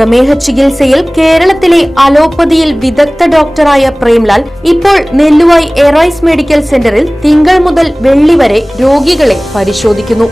പ്രമേഹ ചികിത്സയിൽ കേരളത്തിലെ അലോപ്പതിയിൽ വിദഗ്ധ ഡോക്ടറായ പ്രേംലാൽ ഇപ്പോൾ നെല്ലുവായി എറൈസ് മെഡിക്കൽ സെന്ററിൽ തിങ്കൾ മുതൽ വെള്ളി വരെ രോഗികളെ പരിശോധിക്കുന്നു.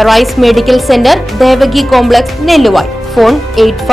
Arise medical centre Devaki complex Nelluvayi. Phone eight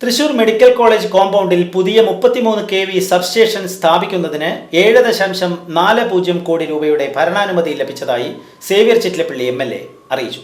Thrissur medical college കോമ്പൗണ്ടിൽ പുതിയ മുപ്പത്തിമൂന്ന് കെ വി സബ്സ്റ്റേഷൻ സ്ഥാപിക്കുന്നതിന് ഏഴ് ദശാംശം നാല് പൂജ്യം കോടി രൂപയുടെ ഭരണാനുമതി ലഭിച്ചതായി Xavier Chittilappilly M L A അറിയിച്ചു.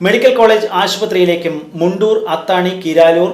മെഡിക്കൽ കോളേജ് ആശുപത്രിയിലേക്കും മുണ്ടൂർ അത്താണി കിരാലൂർ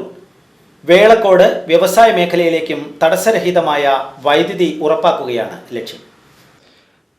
വേളക്കോട് വ്യവസായ മേഖലയിലേക്കും തടസ്സരഹിതമായ വൈദ്യുതി ഉറപ്പാക്കുകയാണ് ലക്ഷ്യം.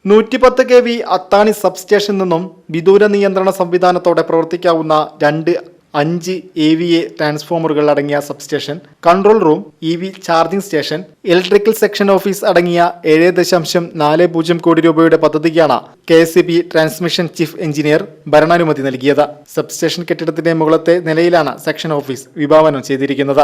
നൂറ്റിപ്പത്ത് കെ വി അത്താണി സബ്സ്റ്റേഷനിൽ നിന്നും വിദൂര നിയന്ത്രണ സംവിധാനത്തോടെ പ്രവർത്തിക്കാവുന്ന രണ്ട് അഞ്ച് എ വി എ ട്രാൻസ്ഫോമറുകൾ അടങ്ങിയ substation control room E V charging station electrical section office അടങ്ങിയ ഏഴ് ദശാംശം നാല് പൂജ്യം കോടി രൂപയുടെ പദ്ധതിക്കാണ് K S B transmission chief engineer ഭരണാനുമതി നൽകിയത്. സബ്സ്റ്റേഷൻ കെട്ടിടത്തിന്റെ മുകളത്തെ നിലയിലാണ് സെക്ഷൻ ഓഫീസ് വിഭാവനം ചെയ്തിരിക്കുന്നത്.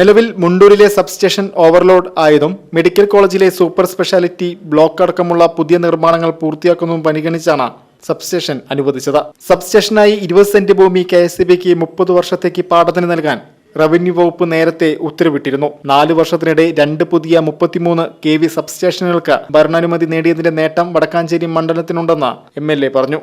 നിലവിൽ മുണ്ടൂരിലെ സബ്സ്റ്റേഷൻ ഓവർലോഡ് ആയതും മെഡിക്കൽ കോളേജിലെ സൂപ്പർ സ്പെഷ്യാലിറ്റി ബ്ലോക്ക് അടക്കമുള്ള പുതിയ നിർമ്മാണങ്ങൾ പൂർത്തിയാക്കുന്നതും പരിഗണിച്ചാണ് സബ്സ്റ്റേഷൻ അനുവദിച്ചത്. സബ്സ്റ്റേഷനായി ഇരുപത് സെന്റ് ഭൂമി കെ എസ് ബിക്ക് മുപ്പത് വർഷത്തേക്ക് പാട്ടത്തിന് നൽകാൻ റവന്യൂ വകുപ്പ് നേരത്തെ ഉത്തരവിട്ടിരുന്നു. നാല് വർഷത്തിനിടെ രണ്ട് പുതിയ മുപ്പത്തിമൂന്ന് കെ വി സബ്സ്റ്റേഷനുകൾക്ക് ഭരണാനുമതി നേടിയതിന്റെ നേട്ടം വടക്കാഞ്ചേരി മണ്ഡലത്തിനുണ്ടെന്ന് എം എൽ എ പറഞ്ഞു.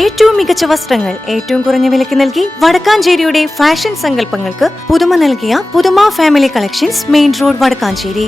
ഏറ്റവും മികച്ച വസ്ത്രങ്ങൾ ഏറ്റവും കുറഞ്ഞ വിലയ്ക്ക് നൽകി വടക്കാഞ്ചേരിയുടെ ഫാഷൻ സങ്കല്പങ്ങൾക്ക് പുതുമ നൽകിയ Puthuma family collections main road Vadakkanchery.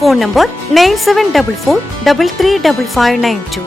Phone number nine seven double four double three double five nine two.